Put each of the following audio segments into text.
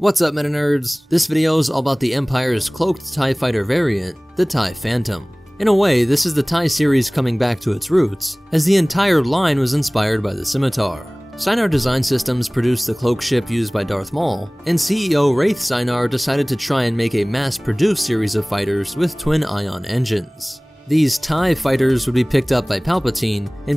What's up meta nerds? This video is all about the Empire's cloaked TIE fighter variant, the TIE Phantom. In a way, this is the TIE series coming back to its roots, as the entire line was inspired by the Scimitar. Sienar Design Systems produced the cloak ship used by Darth Maul, and CEO Raith Sienar decided to try and make a mass-produced series of fighters with twin ion engines. These TIE fighters would be picked up by Palpatine and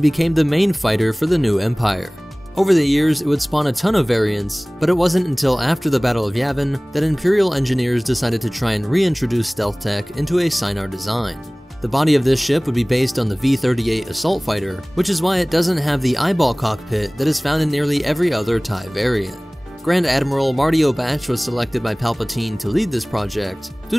became the main fighter for the new Empire. Over the years, it would spawn a ton of variants, but it wasn't until after the Battle of Yavin that Imperial engineers decided to try and reintroduce stealth tech into a Sienar design. The body of this ship would be based on the V-38 assault fighter, which is why it doesn't have the eyeball cockpit that is found in nearly every other TIE variant. Grand Admiral Martio Batch was selected by Palpatine to lead this project due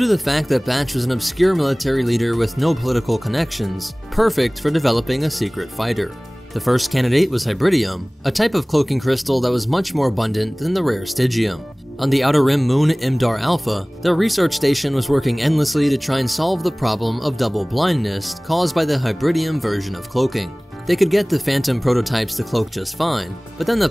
to the fact that Batch was an obscure military leader with no political connections, perfect for developing a secret fighter. The first candidate was Hibridium, a type of cloaking crystal that was much more abundant than the rare Stygium. On the outer rim moon Imdar Alpha, their research station was working endlessly to try and solve the problem of double blindness caused by the Hibridium version of cloaking. They could get the Phantom prototypes to cloak just fine, but then the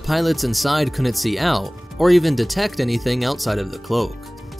pilots inside couldn't see out, or even detect anything outside of the cloak.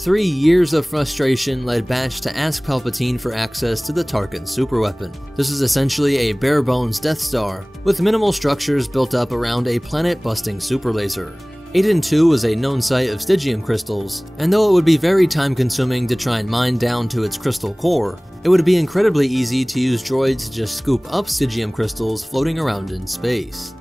Three years of frustration led Batch to ask Palpatine for access to the Tarkin superweapon. This is essentially a bare-bones Death Star, with minimal structures built up around a planet-busting superlaser. Aeten 2 was a known site of Stygium crystals, and though it would be very time-consuming to try and mine down to its crystal core, it would be incredibly easy to use droids to just scoop up Stygium crystals floating around in space.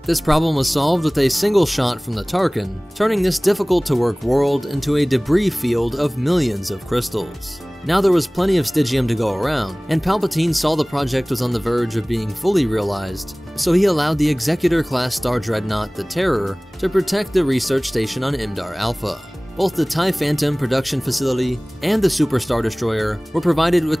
This problem was solved with a single shot from the Tarkin, turning this difficult to work world into a debris field of millions of crystals. Now there was plenty of Stygium to go around, and Palpatine saw the project was on the verge of being fully realized, so he allowed the Executor-class Star Dreadnought, the Terror, to protect the research station on Imdar Alpha. Both the TIE Phantom production facility and the Super Star Destroyer were provided with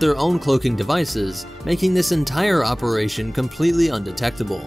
their own cloaking devices, making this entire operation completely undetectable.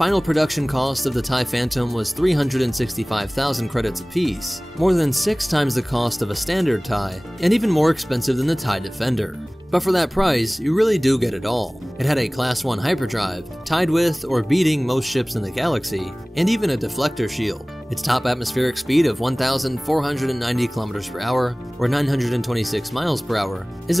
Final production cost of the TIE Phantom was 365,000 credits apiece, more than 6 times the cost of a standard TIE, and even more expensive than the TIE Defender. But for that price, you really do get it all. It had a Class 1 hyperdrive, tied with or beating most ships in the galaxy, and even a deflector shield. Its top atmospheric speed of 1,490 km per hour, or 926 miles per hour, is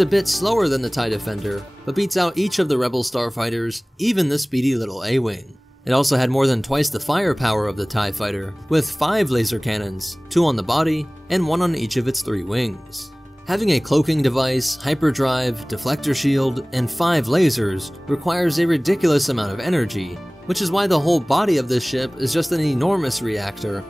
a bit slower than the TIE Defender, but beats out each of the Rebel starfighters, even the speedy little A-Wing. It also had more than twice the firepower of the TIE fighter, with 5 laser cannons, 2 on the body, and 1 on each of its 3 wings. Having a cloaking device, hyperdrive, deflector shield, and 5 lasers requires a ridiculous amount of energy, which is why the whole body of this ship is just an enormous reactor,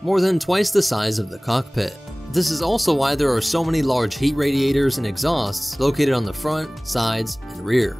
more than twice the size of the cockpit. This is also why there are so many large heat radiators and exhausts located on the front, sides, and rear.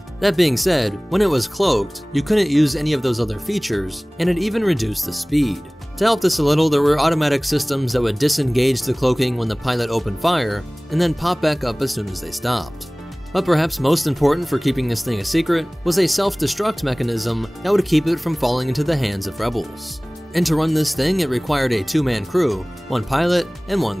That being said, when it was cloaked, you couldn't use any of those other features, and it even reduced the speed. To help this a little, there were automatic systems that would disengage the cloaking when the pilot opened fire, and then pop back up as soon as they stopped. But perhaps most important for keeping this thing a secret was a self-destruct mechanism that would keep it from falling into the hands of rebels. And to run this thing, it required a two-man crew, one pilot and one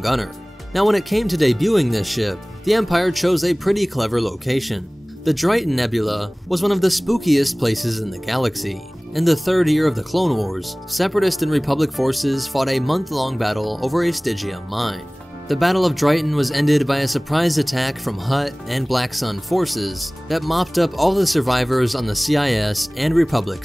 gunner. Now when it came to debuting this ship, the Empire chose a pretty clever location. The Dreighton Nebula was one of the spookiest places in the galaxy. In the third year of the Clone Wars, Separatist and Republic forces fought a month-long battle over a Stygium mine. The Battle of Dreighton was ended by a surprise attack from Hutt and Black Sun forces that mopped up all the survivors on the CIS and Republic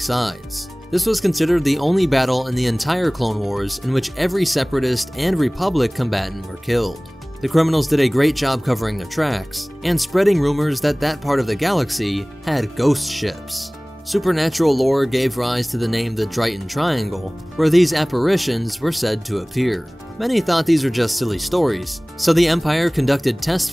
sides. This was considered the only battle in the entire Clone Wars in which every Separatist and Republic combatant were killed. The criminals did a great job covering their tracks, and spreading rumors that that part of the galaxy had ghost ships. Supernatural lore gave rise to the name the Dreighton Triangle, where these apparitions were said to appear. Many thought these were just silly stories, so the Empire conducted test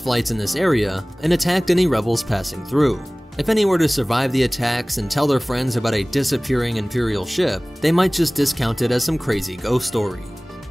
flights in this area and attacked any rebels passing through. If any were to survive the attacks and tell their friends about a disappearing Imperial ship, they might just discount it as some crazy ghost story.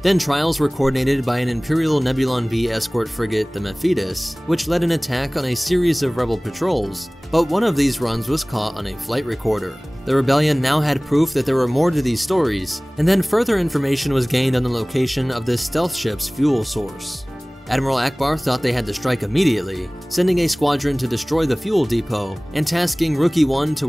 Then trials were coordinated by an Imperial Nebulon B escort frigate, the Mephitis, which led an attack on a series of rebel patrols, but one of these runs was caught on a flight recorder. The rebellion now had proof that there were more to these stories, and then further information was gained on the location of this stealth ship's fuel source. Admiral Ackbar thought they had to strike immediately, sending a squadron to destroy the fuel depot and tasking Rookie 1 to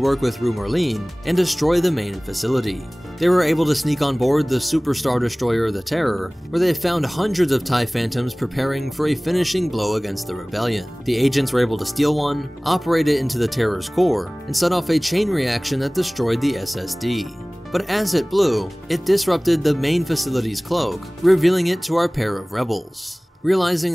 work with Ru Murleen and destroy the main facility. They were able to sneak on board the superstar destroyer the Terror, where they found hundreds of TIE Phantoms preparing for a finishing blow against the rebellion. The agents were able to steal one, operate it into the Terror's core, and set off a chain reaction that destroyed the SSD but as it blew, it disrupted the main facility's cloak, revealing it to our pair of rebels. Realizing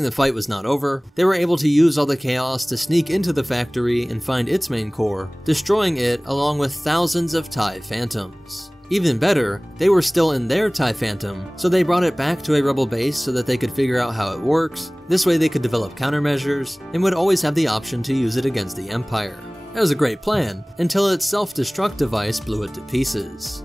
the fight was not over, they were able to use all the chaos to sneak into the factory and find its main core, destroying it along with thousands of TIE Phantoms. Even better, they were still in their TIE Phantom, so they brought it back to a rebel base so that they could figure out how it works, this way they could develop countermeasures, and would always have the option to use it against the Empire. That was a great plan, until its self-destruct device blew it to pieces.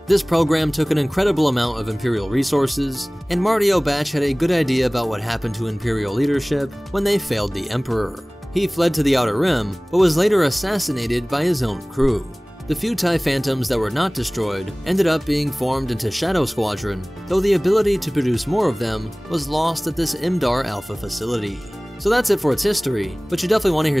This program took an incredible amount of Imperial resources, and Martio Batch had a good idea about what happened to Imperial leadership when they failed the Emperor. He fled to the Outer Rim, but was later assassinated by his own crew. The few TIE Phantoms that were not destroyed ended up being formed into Shadow Squadron, though the ability to produce more of them was lost at this Imdar Alpha facility. So that's it for its history, but you definitely want to hear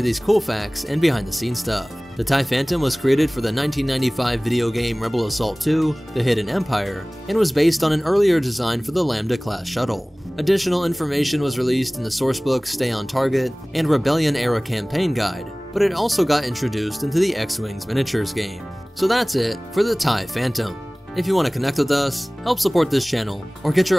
these cool facts and behind the scenes stuff. The TIE Phantom was created for the 1995 video game Rebel Assault 2, The Hidden Empire, and was based on an earlier design for the Lambda class shuttle. Additional information was released in the sourcebook Stay on Target and Rebellion Era Campaign Guide, but it also got introduced into the X-Wings miniatures game. So that's it for the TIE Phantom. If you want to connect with us, help support this channel, or get your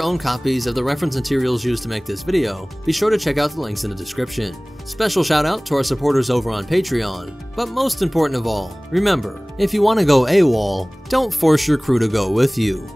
own copies of the reference materials used to make this video, be sure to check out the links in the description. Special shout out to our supporters over on Patreon. But most important of all, remember, if you want to go AWOL, don't force your crew to go with you.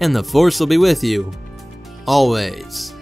And the Force will be with you, always.